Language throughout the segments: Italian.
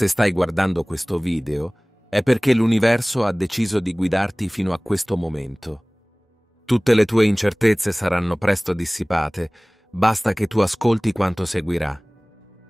Se stai guardando questo video, è perché l'universo ha deciso di guidarti fino a questo momento. Tutte le tue incertezze saranno presto dissipate, basta che tu ascolti quanto seguirà.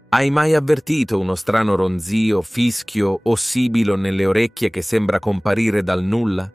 Hai mai avvertito uno strano ronzio, fischio o sibilo nelle orecchie che sembra comparire dal nulla?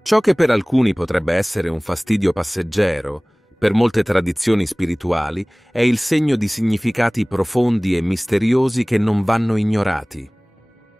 Ciò che per alcuni potrebbe essere un fastidio passeggero, per molte tradizioni spirituali, è il segno di significati profondi e misteriosi che non vanno ignorati.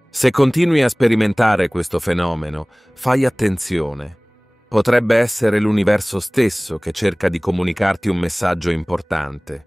Se continui a sperimentare questo fenomeno, fai attenzione. Potrebbe essere l'universo stesso che cerca di comunicarti un messaggio importante.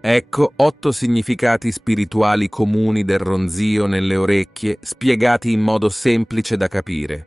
Ecco otto significati spirituali comuni del ronzio nelle orecchie, spiegati in modo semplice da capire.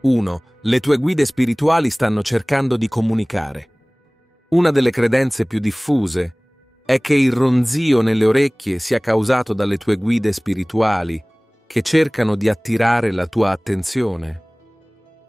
1. Le tue guide spirituali stanno cercando di comunicare. Una delle credenze più diffuse è che il ronzio nelle orecchie sia causato dalle tue guide spirituali, che cercano di attirare la tua attenzione.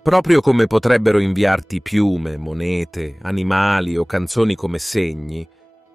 Proprio come potrebbero inviarti piume, monete, animali o canzoni come segni,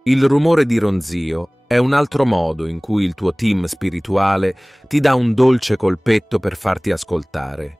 il rumore di ronzio è un altro modo in cui il tuo team spirituale ti dà un dolce colpetto per farti ascoltare.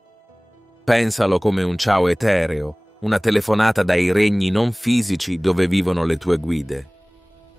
Pensalo come un ciao etereo, una telefonata dai regni non fisici dove vivono le tue guide.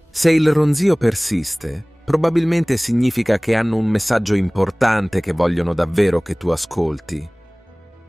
Se il ronzio persiste, probabilmente significa che hanno un messaggio importante che vogliono davvero che tu ascolti.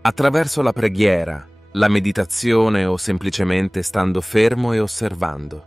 Attraverso la preghiera, la meditazione o semplicemente stando fermo e osservando.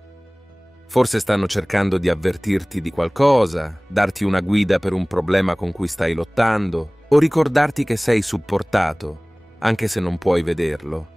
Forse stanno cercando di avvertirti di qualcosa, darti una guida per un problema con cui stai lottando o ricordarti che sei supportato, anche se non puoi vederlo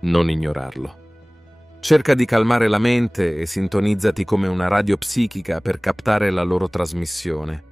non ignorarlo. Cerca di calmare la mente e sintonizzati come una radio psichica per captare la loro trasmissione.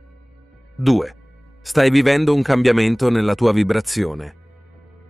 2. Stai vivendo un cambiamento nella tua vibrazione.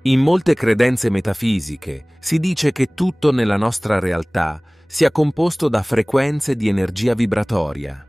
In molte credenze metafisiche si dice che tutto nella nostra realtà sia composto da frequenze di energia vibratoria.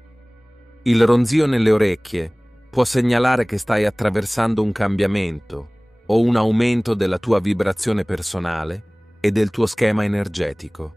Il ronzio nelle orecchie può segnalare che stai attraversando un cambiamento o un aumento della tua vibrazione personale e del tuo schema energetico.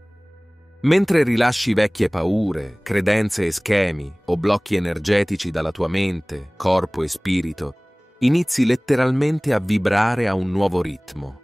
Mentre rilasci vecchie paure, credenze e schemi o blocchi energetici dalla tua mente, corpo e spirito, inizi letteralmente a vibrare a un nuovo ritmo.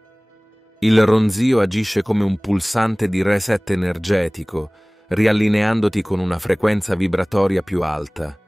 Il ronzio agisce come un pulsante di reset energetico, riallineandoti con una frequenza vibratoria più alta.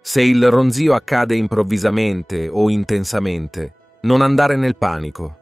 Se il ronzio accade improvvisamente o intensamente, non andare nel panico.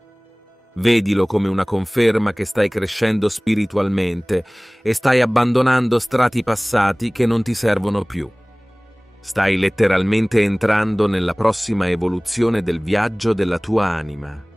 Vedilo come una conferma che stai crescendo spiritualmente e stai abbandonando strati passati che non ti servono più. Stai letteralmente entrando nella prossima evoluzione del viaggio della tua anima.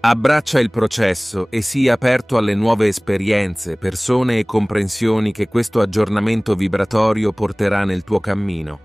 Abbraccia il processo e sii aperto alle nuove esperienze, persone e comprensioni che questo aggiornamento vibratorio porterà nel tuo cammino.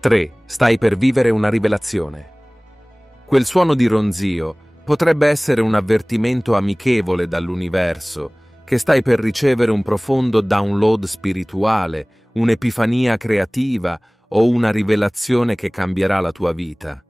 3. Stai per vivere una rivelazione. Quel suono di ronzio potrebbe essere un avvertimento amichevole dall'universo, che stai per ricevere un profondo download spirituale, un'epifania creativa o una rivelazione che cambierà la tua vita.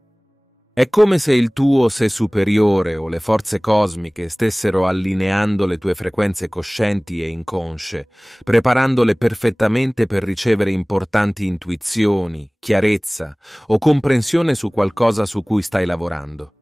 È come se il tuo sé superiore o le forze cosmiche stessero allineando le tue frequenze coscienti e inconsce, preparandole perfettamente per ricevere importanti intuizioni, chiarezza o comprensione su qualcosa su cui stai lavorando.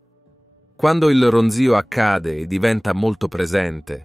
Quando il ronzio accade e diventa molto presente,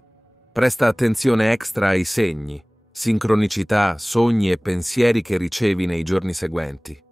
presta attenzione extra ai segni, sincronicità, sogni e pensieri che ricevi nei giorni seguenti.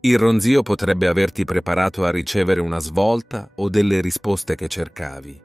Il ronzio potrebbe averti preparato a ricevere una svolta o delle risposte che cercavi.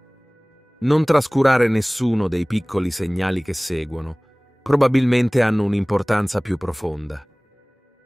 Non trascurare nessuno dei piccoli segnali che seguono, probabilmente hanno un'importanza più profonda.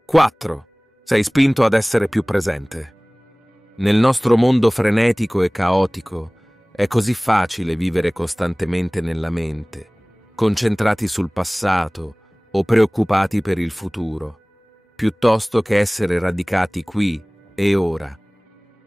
4. Sei spinto ad essere più presente. Nel nostro mondo frenetico e caotico è così facile vivere costantemente nella mente, concentrati sul passato o preoccupati per il futuro, piuttosto che essere radicati qui e ora.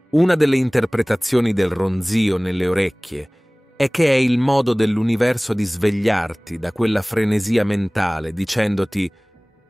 Una delle interpretazioni del ronzio nelle orecchie è che è il modo dell'universo di svegliarti da quella frenesia mentale dicendoti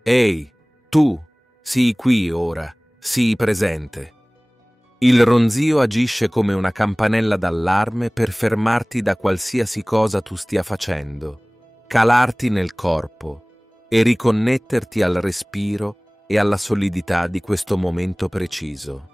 Ehi, tu, sii qui ora, sii presente. Il ronzio agisce come una campanella d'allarme per fermarti da qualsiasi cosa tu stia facendo, calarti nel corpo e riconnetterti al respiro e alla solidità di questo momento preciso.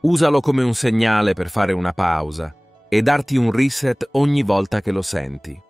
Usalo come un segnale per fare una pausa e darti un reset ogni volta che lo senti.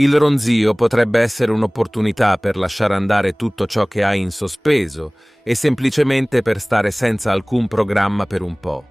Il ronzio potrebbe essere un'opportunità per lasciare andare tutto ciò che hai in sospeso e semplicemente per stare senza alcun programma per un po'.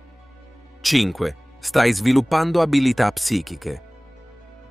5. Stai sviluppando abilità psichiche.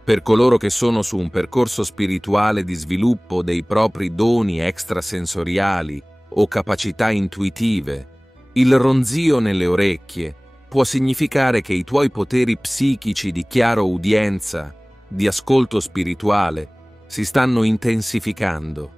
Per coloro che sono su un percorso spirituale di sviluppo dei propri doni extrasensoriali o capacità intuitive, il ronzio nelle orecchie può significare che i tuoi poteri psichici di chiaro udienza, di ascolto spirituale, si stanno intensificando.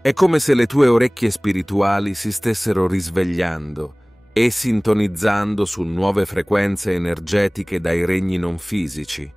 È come se le tue orecchie spirituali si stessero risvegliando e sintonizzando su nuove frequenze energetiche dai regni non fisici.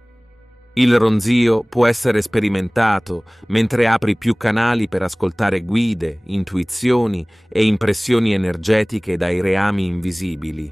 Il ronzio può essere sperimentato mentre apri più canali per ascoltare guide, intuizioni e impressioni energetiche dai reami invisibili.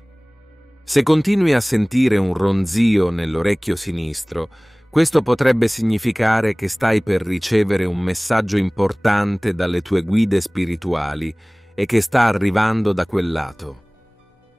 Se continui a sentire un ronzio nell'orecchio sinistro, questo potrebbe significare che stai per ricevere un messaggio importante dalle tue guide spirituali e che sta arrivando da quel lato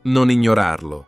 non ignorarlo.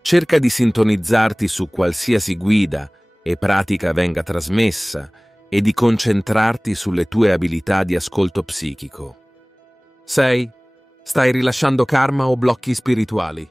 Cerca di sintonizzarti su qualsiasi guida e pratica venga trasmessa e di concentrarti sulle tue abilità di ascolto psichico. 6. Stai rilasciando karma o blocchi spirituali.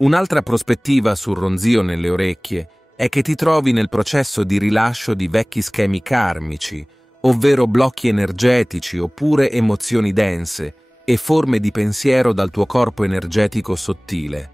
Un'altra prospettiva sul ronzio nelle orecchie è che ti trovi nel processo di rilascio di vecchi schemi karmici, ovvero blocchi energetici oppure emozioni dense, e forme di pensiero dal tuo corpo energetico sottile.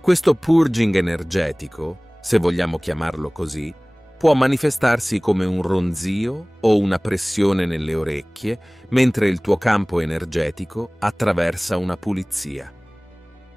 Questo purging energetico, se vogliamo chiamarlo così, può manifestarsi come un ronzio o una pressione nelle orecchie mentre il tuo campo energetico attraversa una pulizia.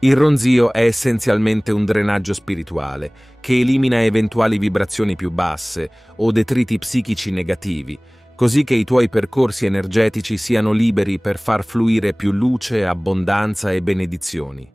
Il ronzio è essenzialmente un drenaggio spirituale che elimina eventuali vibrazioni più basse o detriti psichici negativi così che i tuoi percorsi energetici siano liberi per far fluire più luce, abbondanza e benedizioni.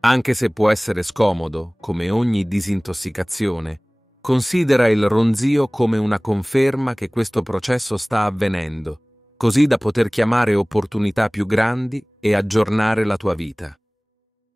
Anche se può essere scomodo, come ogni disintossicazione, considera il ronzio come una conferma che questo processo sta avvenendo, così da poter chiamare opportunità più grandi e aggiornare la tua vita.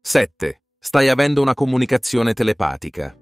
7. Stai avendo una comunicazione telepatica.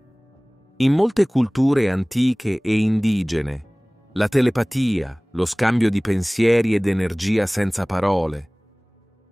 In molte culture antiche e indigene, la telepatia, lo scambio di pensieri ed energia senza parole.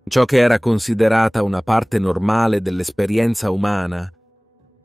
Ciò che era considerata una parte normale dell'esperienza umana.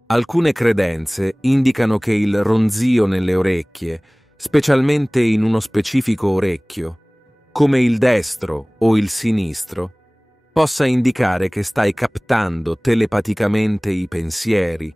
Alcune credenze indicano che il ronzio nelle orecchie, specialmente in uno specifico orecchio, come il destro o il sinistro, possa indicare che stai captando telepaticamente i pensieri,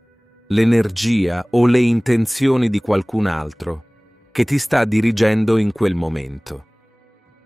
l'energia o le intenzioni di qualcun altro che ti sta dirigendo in quel momento.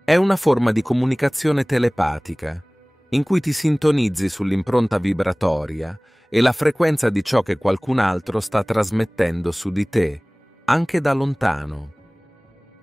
È una forma di comunicazione telepatica, in cui ti sintonizzi sull'impronta vibratoria e la frequenza di ciò che qualcun altro sta trasmettendo su di te, anche da lontano.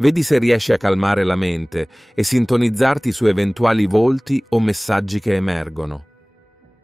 Vedi se riesci a calmare la mente e sintonizzarti su eventuali volti o messaggi che emergono.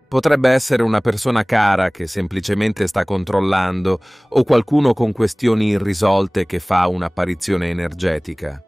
Potrebbe essere una persona cara che semplicemente sta controllando o qualcuno con questioni irrisolte che fa un'apparizione energetica.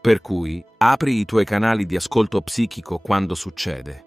Per cui apri i tuoi canali di ascolto psichico quando succede.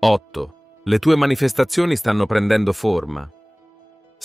8. Le tue manifestazioni stanno prendendo forma.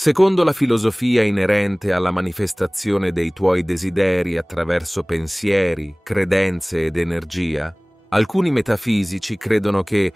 Secondo la filosofia inerente alla manifestazione dei tuoi desideri attraverso pensieri, credenze ed energia, alcuni metafisici credono che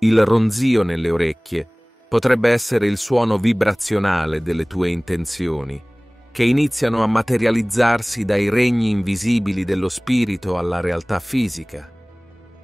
il ronzio nelle orecchie potrebbe essere il suono vibrazionale delle tue intenzioni, che iniziano a materializzarsi dai regni invisibili dello spirito alla realtà fisica.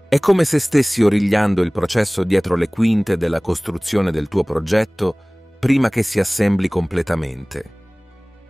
È come se stessi origliando il processo dietro le quinte della costruzione del tuo progetto prima che si assembli completamente.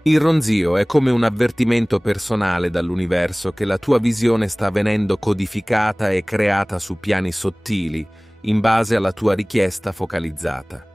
Il ronzio è come un avvertimento personale dall'universo che la tua visione sta venendo codificata e creata su piani sottili, in base alla tua richiesta focalizzata.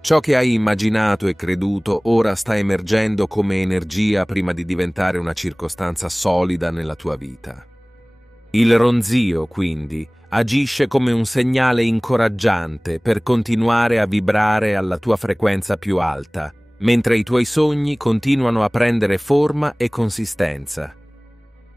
Ciò che hai immaginato e creduto ora sta emergendo come energia prima di diventare una circostanza solida nella tua vita. Il ronzio, quindi, agisce come un segnale incoraggiante per continuare a vibrare alla tua frequenza più alta, mentre i tuoi sogni continuano a prendere forma e consistenza.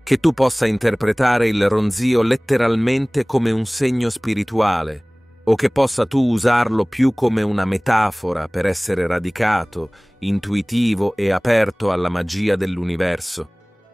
che tu possa interpretare il ronzio letteralmente come un segno spirituale, o che possa tu usarlo più come una metafora per essere radicato, intuitivo e aperto alla magia dell'universo.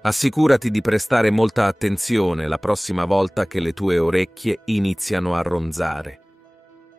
Assicurati di prestare molta attenzione la prossima volta che le tue orecchie iniziano a ronzare.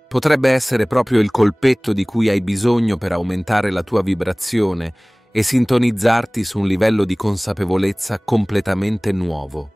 Potrebbe essere proprio il colpetto di cui hai bisogno per aumentare la tua vibrazione e sintonizzarti su un livello di consapevolezza completamente nuovo.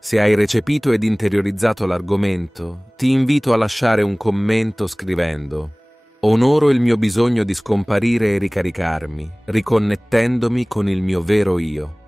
Se hai recepito ed interiorizzato l'argomento, ti invito a lasciare un commento scrivendo Onoro il mio bisogno di scomparire e ricaricarmi, riconnettendomi con il mio vero io.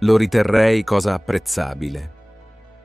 Lo riterrei cosa apprezzabile.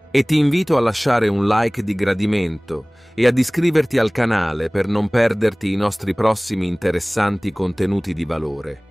E ti invito a lasciare un like di gradimento e ad iscriverti al canale per non perderti i nostri prossimi interessanti contenuti di valore.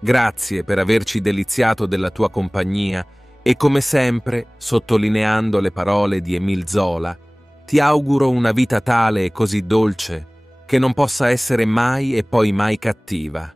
Grazie per averci deliziato della tua compagnia e come sempre, sottolineando le parole di Emil Zola, ti auguro una vita tale e così dolce che non possa essere mai e poi mai cattiva.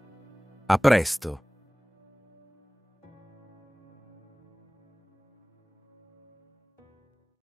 A presto.